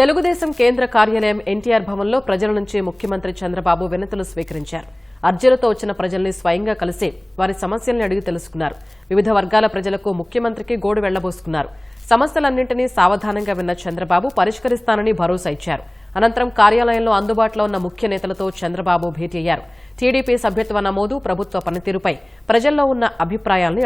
తెలుగుదేశం కేంద్ర కార్యాలయం ఎన్టీఆర్ భవన్లో ప్రజల నుంచి ముఖ్యమంత్రి చంద్రబాబు వినతులు స్వీకరించారు. అర్జీలతో వచ్చిన ప్రజల్ని స్వయంగా కలిసి వారి సమస్యల్ని అడిగి తెలుసుకున్నారు. వివిధ వర్గాల ప్రజలకు ముఖ్యమంత్రికి గోడు వెళ్ళబోసుకున్నారు. సమస్యలన్నింటినీ సావధానంగా విన్న చంద్రబాబు పరిష్కరిస్తానని భరోసా ఇచ్చారు. అనంతరం కార్యాలయంలో అందుబాటులో ఉన్న ముఖ్య నేతలతో చంద్రబాబు భేటీ అయ్యారు. టీడీపీ సభ్యత్వ నమోదు ప్రభుత్వ పనితీరుపై ప్రజల్లో ఉన్న అభిప్రాయాల్ని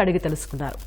అడిగి తెలుసుకున్నారు.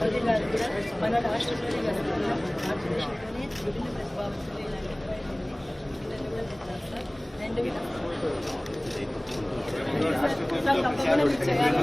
మన రాష్ట్రంలోనే కాదు మన భారతదేశంలోనే విభిన్న ప్రతిభావంతులు ఇలాంటి రెండు సార్ తప్పకుండా చేయాలి